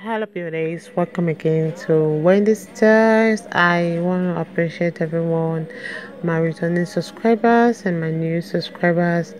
Hello beauties, welcome again to Wendy Styles. I want to appreciate everyone, my returning subscribers and my new subscribers.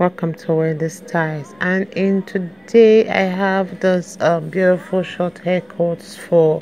Welcome to Wendy Styles. And in today I have this uh, beautiful short haircuts for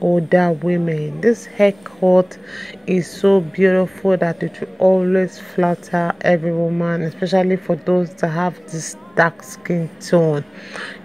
older women. This haircut is so beautiful that it will always flatter every woman, especially for those that have this dark skin tone.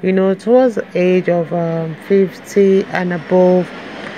You know, towards the age of um, 50 and above,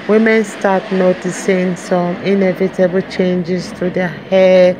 women start noticing some inevitable changes to their hair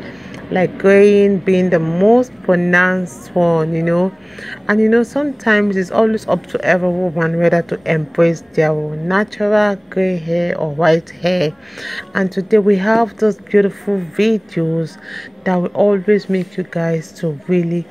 like graying being the most pronounced one, you know. And you know, sometimes it's always up to every woman whether to embrace their natural gray hair or white hair. And today we have those beautiful videos that will always make you guys to really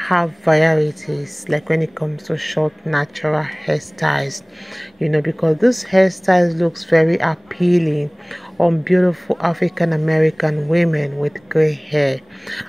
have varieties like when it comes to short natural hairstyles you know because this hairstyle looks very appealing on beautiful african american women with gray hair.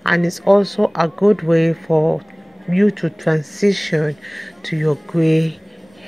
And it's also a good way for you to transition to your gray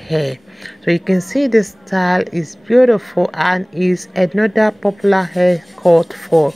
hair. So you can see the style is beautiful and is another popular haircut for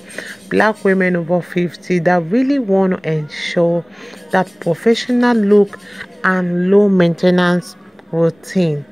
black women over 50 that really want to ensure that professional look and low maintenance routine.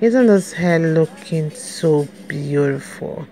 Isn't this hair looking so beautiful?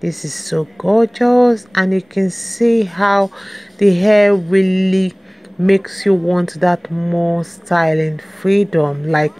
This is so gorgeous and you can see how the hair really makes you want that more styling freedom like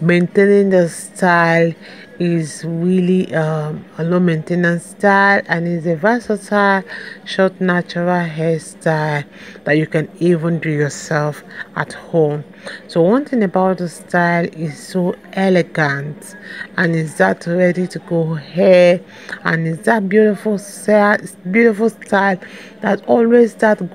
maintaining the style is really um, a low maintenance style and is a versatile short natural hairstyle that you can even do yourself at home. So one thing about the style is so elegant and is that ready to go hair and is that beautiful style beautiful style that always that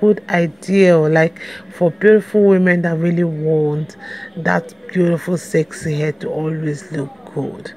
good ideal like for beautiful women that really want that beautiful sexy hair to always look good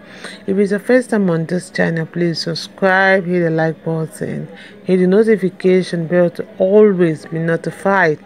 if it's your first time on this channel please subscribe hit the like button hit the notification bell to always be notified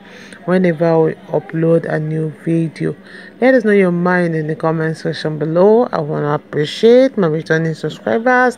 whenever we upload a new video. Let us know your mind in the comment section below. I want to appreciate my returning subscribers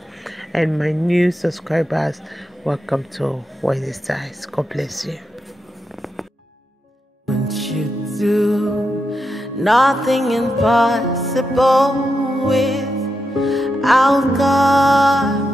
and my new subscribers. Welcome to Styles. god bless you. Nothing impossible without God.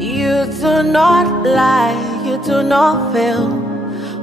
You do not lie, you do not fail.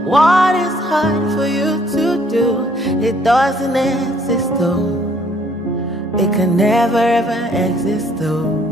What is hard for you to do? It doesn't exist though. It can never ever exist though.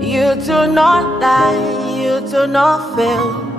You do not lie, you do not fail.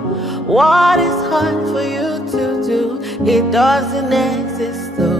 What is hard for you to do? It doesn't exist though.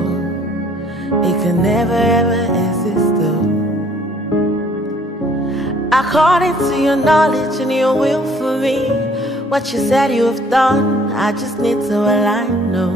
It can never ever exist though. I According to your knowledge and your will for me, what you said you have done, I just need to align, no.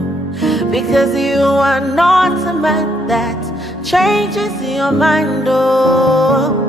Because you are not a man that changes your mind, oh.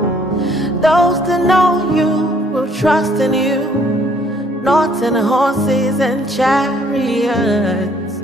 Those that know you will trust in you, not in horses and chariots,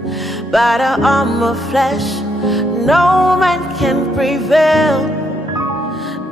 but a arm of flesh no man can prevail.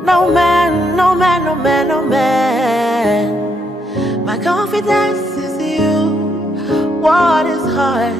No man, no man, no man, no man. My confidence is you. What is hard?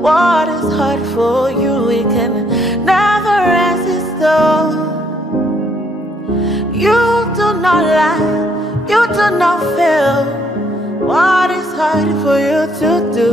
What is hard for you? We can never resist. Though. You do not lie. You do not fail. What is hard for you to do?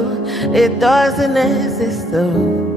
It doesn't exist though.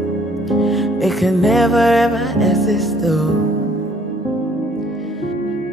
It can never ever exist though.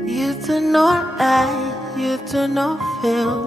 You do not lie, you do not fail.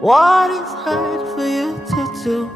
What is hard for you to do?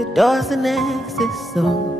It doesn't exist though.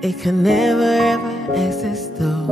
It can never ever exist though.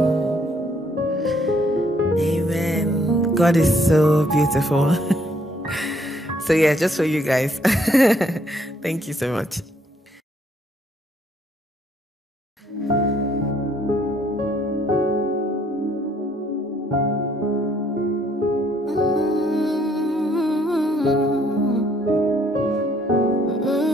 Amen. God is so beautiful. so yeah, just for you guys. Thank you so much.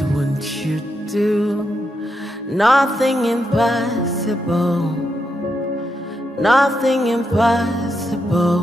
What won't you do? Nothing impossible. Nothing impossible.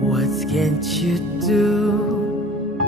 What can't you do?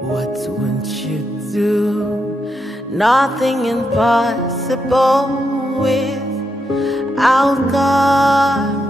What won't you do? Nothing impossible without God.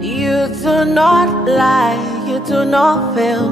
You do not lie, you do not fail.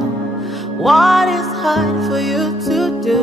What is hard for you to do?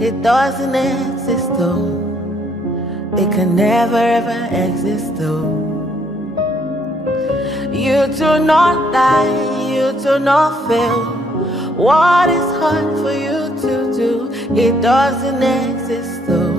It doesn't exist though. It can never ever exist though. You do not lie, you do not fail. What is hard for you to do? It doesn't exist though.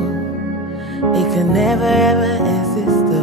It can never ever exist though.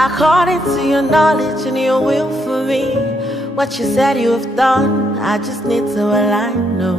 According to your knowledge and your will for me, what you said you have done, I just need to align, no.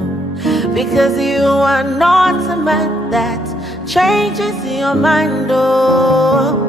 Because you are not a man that changes your mind, oh.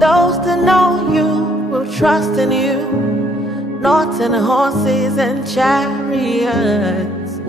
Those that know you will trust in you, not in horses and chariots.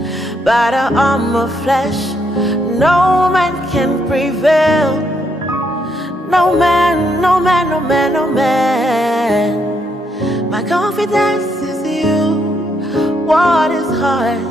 but the arm of flesh, no man can prevail. No man, no man, no man, no man. My confidence is you. What is hard?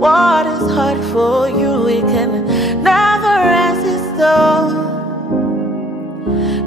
What is hard for you? We can never resist. Oh.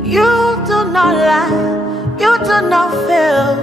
You do not lie, you do not fail.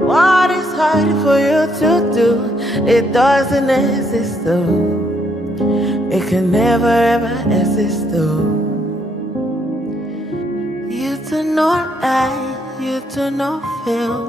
What is hard for you to do? It doesn't exist though. It can never ever exist though. Do not lie, you to not fail.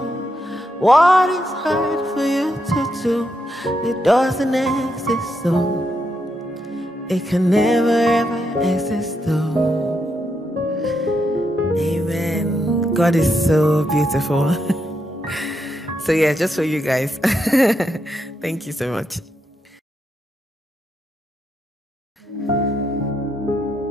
What is hard for you to do? It doesn't exist though. It can never ever exist though. Amen. God is so beautiful. so, yeah, just for you guys. Thank you so much.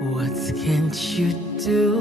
What can't you do?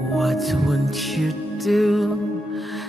What won't you do?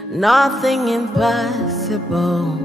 Nothing impossible.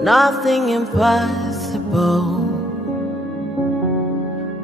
Nothing impossible.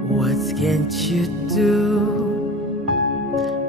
What can't you do?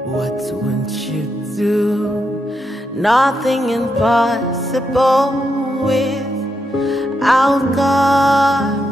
What won't you do? Nothing impossible without God.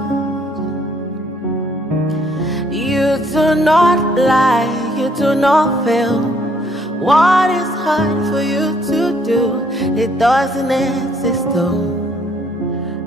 You do not lie, you do not fail. What is hard for you to do? It doesn't exist though.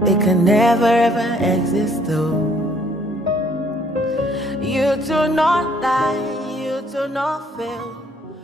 It can never ever exist though. You do not lie, you do not fail.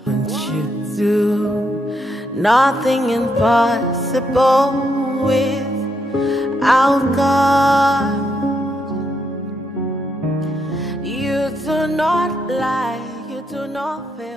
What you do? Nothing impossible without God. Do not lie, you do not fail.